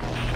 there.